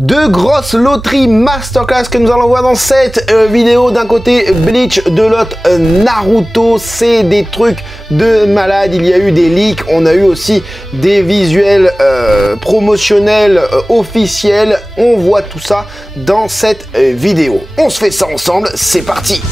Deux grosses loteries masterclass que nous allons voir dans cette euh, vidéo. D'un côté Bleach, de l'autre euh, Naruto. C'est des trucs de malade. Il y a eu des leaks. On a eu aussi des visuels euh, promotionnels officiels. On voit tout ça dans cette vidéo. On se fait ça ensemble. C'est parti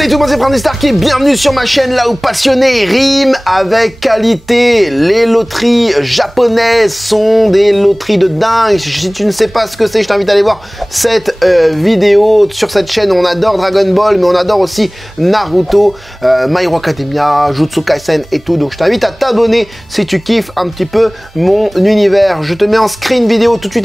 salut tout le monde, c'est Franck Stark et bienvenue sur ma chaîne là où passionné rime avec qualité. Les loteries japonaises sont des loteries de dingue. Si tu ne sais pas ce que c'est, je t'invite à aller voir cette euh, vidéo sur cette chaîne. On adore Dragon Ball, mais on adore aussi Naruto, euh, My Hero Academia, Jutsu Kaisen et tout. Donc je t'invite à t'abonner si tu kiffes un petit peu mon univers. Je te mets en screen vidéo tout de suite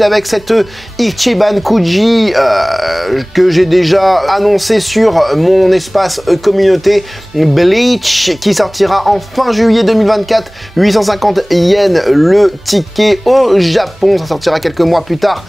avec cette Ichiban Kuji euh, que j'ai déjà annoncé sur mon espace euh, communauté Bleach qui sortira en fin juillet 2024. 850 yens le ticket au Japon. Ça sortira quelques mois plus tard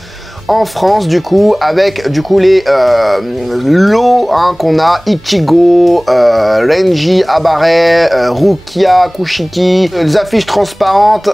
en France du coup avec du coup les euh, lots hein, qu'on a Ichigo, euh, Renji, Abare, Rukia, Kushiki, des affiches transparentes,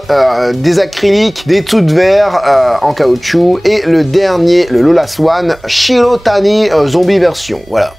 des acryliques, des tout de verre en caoutchouc et le dernier, le Lola Swan, Shirotani Zombie version. Voilà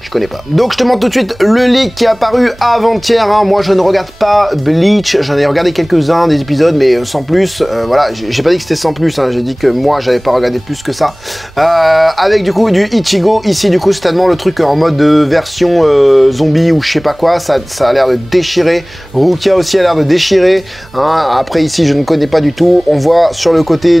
je connais pas. Donc je te montre tout de suite le leak qui est apparu avant-hier. Hein. Moi je ne regarde pas Bleach, j'en ai regardé quelques-uns des épisodes, mais sans plus. Euh, voilà, j'ai pas dit que c'était sans plus, hein. j'ai dit que moi j'avais pas regardé plus que ça. Euh, avec du coup du Ichigo, ici du coup c'est tellement le truc en mode version euh, zombie ou je sais pas quoi, ça, ça a l'air de déchirer. Rukia aussi a l'air de déchirer. Hein. Après ici je ne connais pas du tout. On voit sur le côté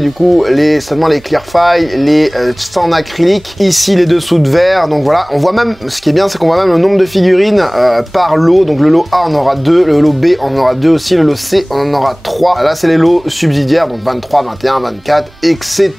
du coup les seulement les clear files, les sans acrylique. Ici les dessous de verre, donc voilà, on voit même ce qui est bien, c'est qu'on voit même le nombre de figurines euh, par lot. Donc le lot A, on aura deux, le lot B, on aura deux aussi, le lot C, on en aura trois. Là, c'est les lots subsidiaires, donc 23, 21, 24, etc.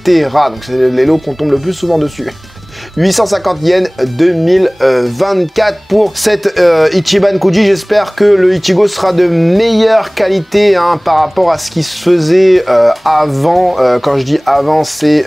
Donc c'est les lots qu'on tombe le plus souvent dessus. 850 yens 2024 pour cette euh, Ichiban Kuji. J'espère que le Ichigo sera de meilleure qualité hein, par rapport à ce qui se faisait euh, avant. Euh, quand je dis avant, c'est...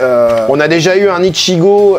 on a déjà eu un Ichigo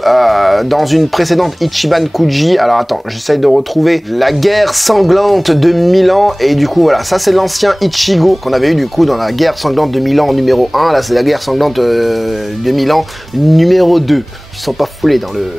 dans une précédente Ichiban Kuji. Alors attends, j'essaye de retrouver la guerre sanglante de Milan. Et du coup, voilà, ça c'est l'ancien Ichigo qu'on avait eu du coup dans la guerre sanglante de Milan numéro 1. Là, c'est la guerre sanglante de Milan numéro 2. Ils sont pas foulés dans le,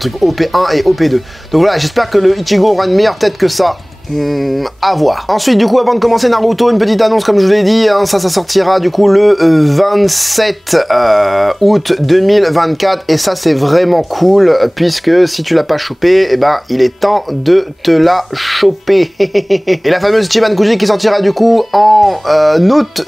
truc OP1 et OP2. Donc voilà, j'espère que le Ichigo aura une meilleure tête que ça. Hmm, à voir. Ensuite, du coup, avant de commencer Naruto, une petite annonce, comme je vous l'ai dit, hein, ça, sortira du coup le 27 euh, euh, août 2024, et ça, c'est vraiment cool, puisque si tu l'as pas chopé, eh ben, il est temps de te la choper. et la fameuse Chiban Kuji qui sortira du coup en euh, août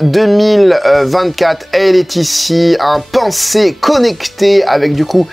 2024, elle est ici, un pensée connecté avec du coup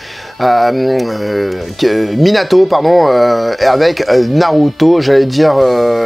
Minato, pardon, euh, avec Naruto, j'allais dire,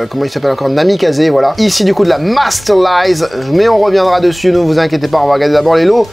comment il s'appelle encore, Namikaze, voilà. Ici, du coup, de la Masterlize, mais on reviendra dessus, ne vous inquiétez pas, on va regarder d'abord les lots.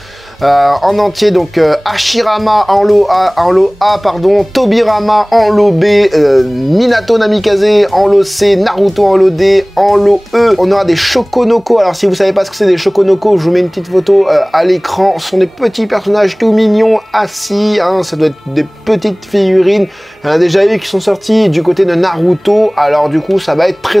Euh, en entier, donc euh, Ashirama en lot A, en lot A pardon, Tobirama en lot B, euh, Minato Namikaze en lot C, Naruto en lot D, en lot E. On aura des Shokonoko. Alors si vous savez pas ce que c'est des Shokonoko, je vous mets une petite photo à l'écran. Ce sont des petits personnages tout mignons assis. Hein. ça doit être des petites figurines. Il y en a déjà eu qui sont sortis du côté de Naruto. Alors du coup, ça va être très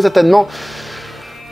certainement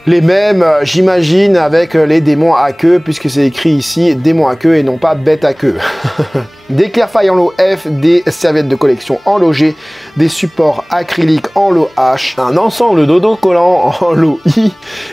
les mêmes, euh, j'imagine, avec euh, les démons à queue, puisque c'est écrit ici démons à queue et non pas bête à queue. des clairfailles en lot F, des serviettes de collection en lot G, des supports acryliques en lot H, un ensemble dodo collant en lot I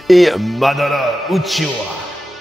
et Madara Uchiwa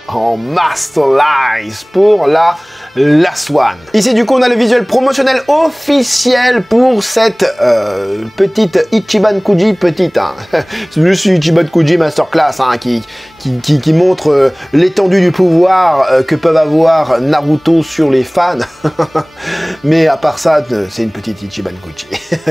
en Masterlize pour la Last One. Ici du coup on a le visuel promotionnel officiel pour cette euh, petite Ichiban Kuji, petite, hein. juste Ichiban Kuji Masterclass hein, qui, qui, qui, montre euh, l'étendue du pouvoir euh, que peuvent avoir Naruto sur les fans. Mais à part ça, c'est une petite Ichiban Kuji.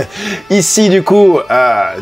Ici du coup,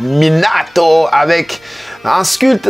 Minato avec un sculpte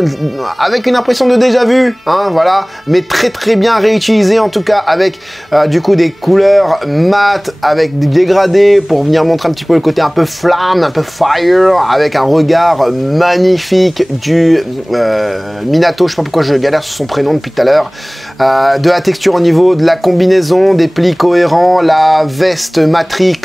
avec une impression de déjà vu, hein, voilà, mais très très bien réutilisé en tout cas avec Euh, du coup, des couleurs mat avec des dégradés pour venir montrer un petit peu le côté un peu flamme, un peu fire, avec un regard magnifique du euh, Minato. Je sais pas pourquoi je galère sur son prénom depuis tout à l'heure. Euh, de la texture au niveau de la combinaison, des plis cohérents, la veste Matrix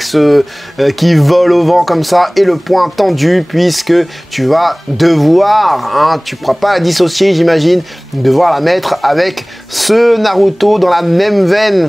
qui vole au vent comme ça et le point tendu puisque tu vas devoir, hein, tu ne pourras pas la dissocier j'imagine, devoir la mettre avec ce Naruto dans la même veine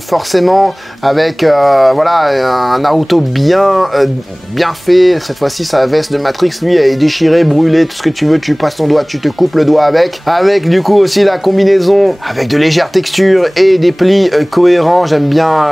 avec euh, voilà un Naruto bien euh, bien fait. Cette fois-ci sa veste de Matrix lui est déchirée brûlée tout ce que tu veux tu passes ton doigt tu te coupes le doigt avec. Avec du coup aussi la combinaison avec de légères textures et des plis euh, cohérents. J'aime bien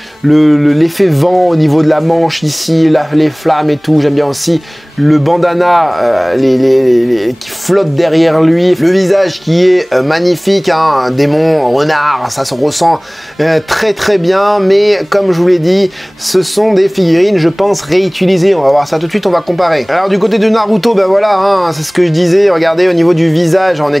l'effet vent au niveau de la manche ici les flammes et tout. J'aime bien aussi le bandana les, qui flotte derrière lui le visage qui est magnifique hein, un démon renard ça se ressent euh, très très bien, mais comme je vous l'ai dit, ce sont des figurines, je pense, réutilisées. On va voir ça tout de suite, on va comparer. Alors du côté de Naruto, ben voilà, hein, c'est ce que je disais, regardez au niveau du visage, on est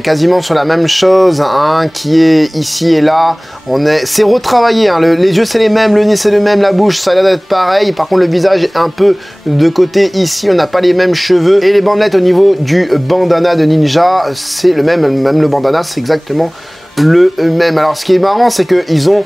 quasiment sur la même chose, hein, qui est ici et là. On est, c'est retravaillé, les yeux c'est les mêmes, le nez c'est le même, la bouche ça a l'air d'être pareil. Par contre le visage est un peu de côté ici, on n'a pas les mêmes cheveux. Et les bandelettes au niveau du bandana de ninja, c'est le même, même le bandana, c'est exactement le même. Alors ce qui est marrant, c'est qu'ils ont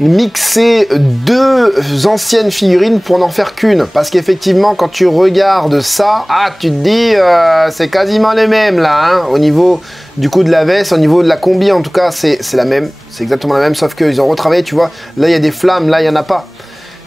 mixé deux anciennes figurines pour n'en faire qu'une. Parce qu'effectivement, quand tu regardes ça, ah, tu te dis, euh, c'est quasiment les mêmes là, hein, au niveau du coup de la veste, au niveau de la combi en tout cas, c'est la même. C'est exactement la même, sauf qu'ils ont retravaillé, tu vois. Là, il y a des flammes, là, il n'y en a pas.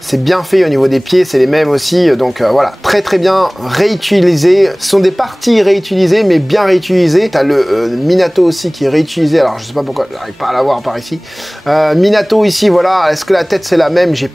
C'est bien fait au niveau des pieds, c'est les mêmes aussi. Donc euh, voilà, très très bien réutilisé. Ce sont des parties réutilisées, mais bien réutilisées. T'as le euh, Minato aussi qui est réutilisé. Alors je sais pas pourquoi, j'arrive pas à l'avoir par ici. Euh, Minato ici, voilà. Est-ce que la tête c'est la même? J'ai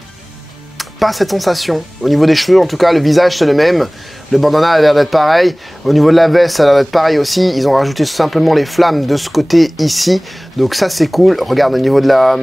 pas cette sensation. Au niveau des cheveux, en tout cas, le visage c'est le même. Le bandana a l'air d'être pareil. Au niveau de la veste, ça a l'air d'être pareil aussi. Ils ont rajouté simplement les flammes de ce côté ici. Donc ça, c'est cool. Regarde, au niveau de la,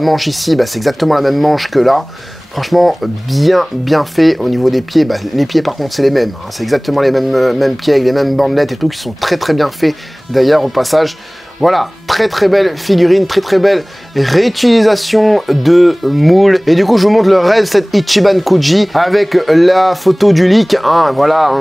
manche ici, bah, c'est exactement la même manche que là. Franchement, bien, bien fait au niveau des pieds. Bah, les pieds, par contre, c'est les mêmes. Hein. C'est exactement les mêmes, euh, mêmes pieds avec les mêmes bandelettes et tout, qui sont très, très bien faits. D'ailleurs, au passage, voilà, très très belle figurine, très très belle réutilisation de moules. Et du coup, je vous montre le Red Set Ichiban Kuji avec la photo du leak. Hein, voilà,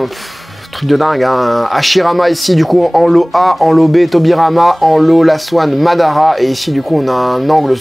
truc de dingue. Hein. Ashirama ici, du coup, en lot A, en lot B, Tobirama, en lot Laswan, Madara. Et ici, du coup, on a un angle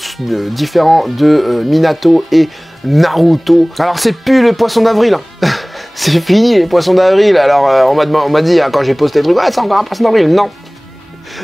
différent de euh, Minato et Naruto. Alors c'est plus le poisson d'avril. Hein. c'est fini les poissons d'avril. Alors euh, on m'a dit hein, quand j'ai posté le truc, ouais c'est encore un poisson d'avril. Non.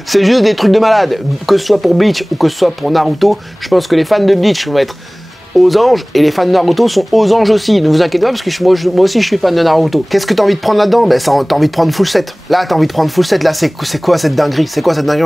C'est juste des trucs de malade. Que ce soit pour Bleach ou que ce soit pour Naruto, je pense que les fans de Bleach vont être aux anges et les fans de Naruto sont aux anges aussi. Ne vous inquiétez pas parce que moi, aussi je suis fan de Naruto. Qu'est-ce que t'as envie de prendre là-dedans? Ben t'as envie de prendre full set. Là t'as envie de prendre full set. Là c'est quoi cette dinguerie? C'est quoi cette dinguerie?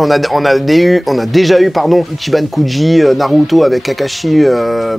On a, déjà eu pardon Ichiban Kuji, euh, Naruto avec Kakashi, euh,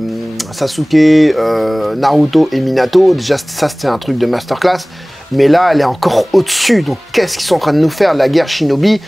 Sasuke, euh, Naruto et Minato. Déjà ça c'était un truc de masterclass. Mais là elle est encore au-dessus. Donc qu'est-ce qu'ils sont en train de nous faire? La guerre Shinobi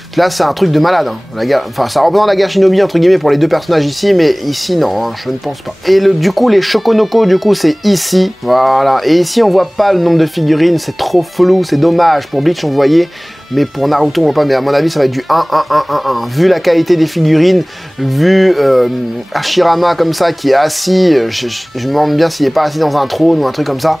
Là, c'est un truc de malade. Hein. Enfin, ça représente la guerre shinobi, entre guillemets, pour les deux personnages ici, mais ici, non, hein, je ne pense pas. Et le, du coup, les Shokonoko, du coup, c'est ici. Voilà. Et ici, on voit pas le nombre de figurines, c'est trop flou, c'est dommage. Pour Bleach, on voyait, mais pour Naruto, on voit pas. Mais à mon avis, ça va être du 1, 1, 1, 1, 1. Vu la qualité des figurines, vu euh, Hashirama comme ça, qui est assis, je, je me demande bien s'il est pas assis dans un trône ou un truc comme ça.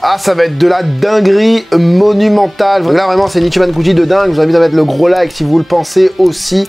Ah, ça va être de la dinguerie monumentale. Là, vraiment, c'est Nichiban Kuji de dingue. Je vous invite à mettre le gros like si vous le pensez aussi.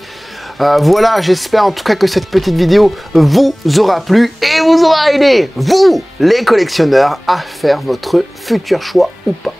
Euh, voilà, j'espère en tout cas que cette petite vidéo vous aura plu et vous aura aidé, vous, les collectionneurs, à faire votre futur choix ou pas.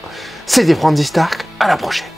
C'était Francis Stark, à la prochaine.